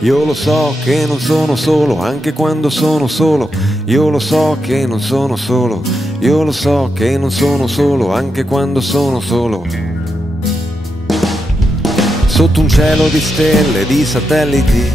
Io lo so che non sono solo, anche quando sono solo. Io lo so che non sono solo. Io lo so che non sono solo, anche quando sono solo. Sotto un cielo di stelle, di satelliti,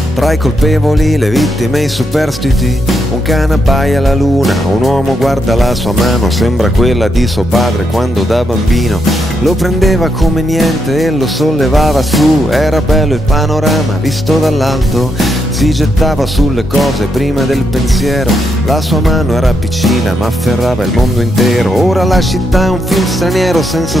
tra i colpevoli, le vittime e i superstiti. Un cane abbaia alla luna, un uomo guarda la sua mano, sembra quella di suo padre quando da bambino lo prendeva come niente e lo sollevava su, era bello il panorama visto dall'alto, si gettava sulle cose prima del pensiero, la sua mano era piccina ma afferrava il mondo intero, ora la città è un film straniero senza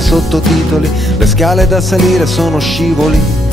sottotitoli, le scale da salire sono scivoli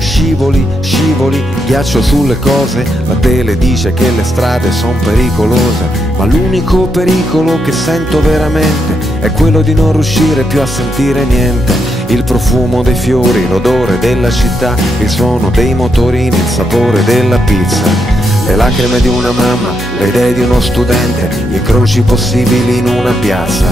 scivoli, scivoli, ghiaccio sulle cose, la tele dice che le strade sono pericolose, ma l'unico pericolo che sento veramente è quello di non riuscire più a sentire niente, il profumo dei fiori, l'odore della città, il suono dei motorini, il sapore della pizza. Le lacrime di una mamma, le idee di uno studente, gli incroci possibili in una piazza.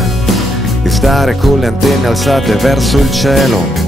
Di stare con le antenne alzate verso il cielo,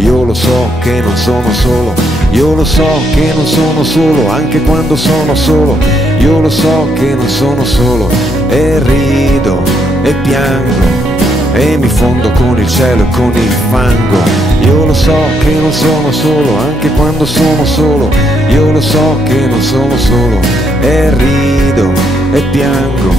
io lo so che non sono solo, io lo so che non sono solo, anche quando sono solo. Io lo so che non sono solo e rido e piango e mi fondo con il cielo e con il fango. Io lo so che non sono solo, anche quando sono solo. Io lo so che non sono solo e rido e piango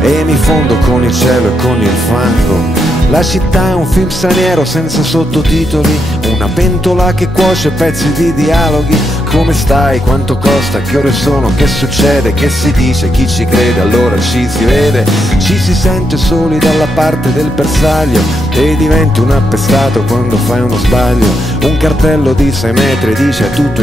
e mi fondo con il cielo e con il fango. La città è un film straniero senza sottotitoli, una pentola che cuoce pezzi di dialoghi. Come stai? Quanto costa? Che ore sono? Che succede? Che si dice? Chi ci crede? Allora ci si vede. Ci si sente soli dalla parte del bersaglio e diventi un appestato quando fai uno sbaglio. Un cartello di 6 metri dice tutto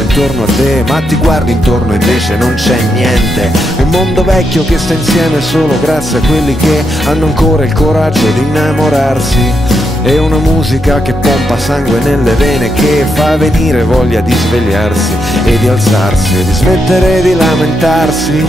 intorno a te, ma ti guardi intorno e invece non c'è niente. Un mondo vecchio che sta insieme solo grazie a quelli che hanno ancora il coraggio di innamorarsi è una musica che pompa sangue nelle vene che fa venire voglia di svegliarsi e di alzarsi e di smettere di lamentarsi.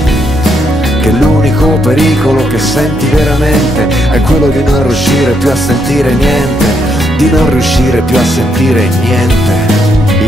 Che l'unico pericolo che senti veramente è quello di non riuscire più a sentire niente di non riuscire più a sentire niente.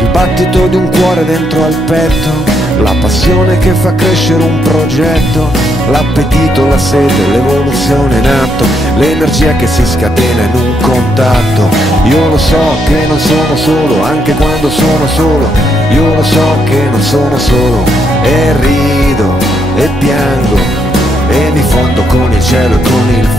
Il battito di un cuore dentro al petto la passione che fa crescere un progetto, l'appetito, la sete, l'evoluzione in atto, l'energia che si scatena in un contatto. Io lo so che non sono solo, anche quando sono solo, io lo so che non sono solo, e rido e piango e mi fondo con il cielo e con il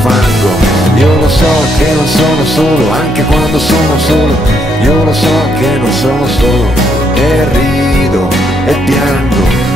fango. Io lo so che non sono solo, anche quando sono solo, io lo so che non sono solo, e rido e piango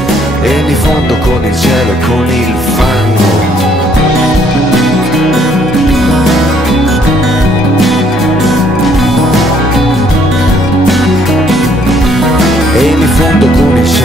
e mi fondo con il cielo e con il fango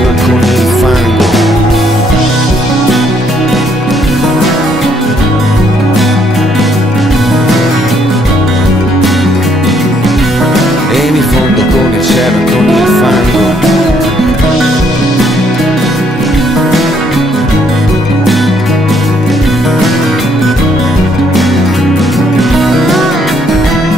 American